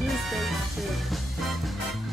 Please é stay.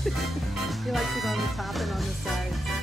he likes it on the top and on the sides.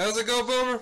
How's it go, Boomer?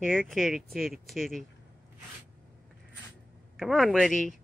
Here, kitty, kitty, kitty. Come on, Woody.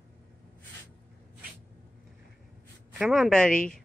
Come on, buddy.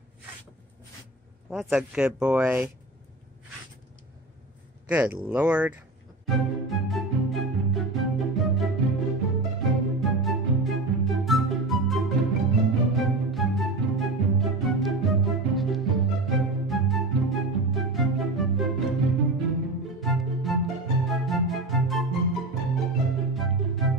That's a good boy. Good Lord.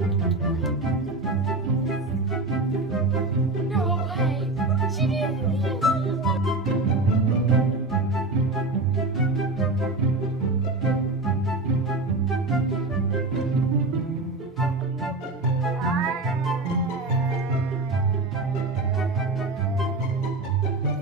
No way. She didn't.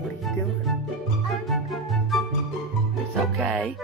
What are you doing? It's okay.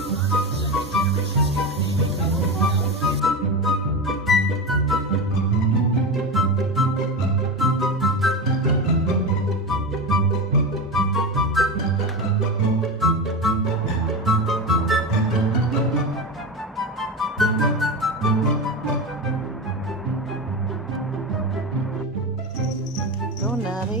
Go nutty.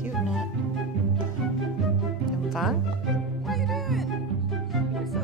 Cute nut. Having fun? What are you doing? You're so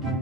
silly.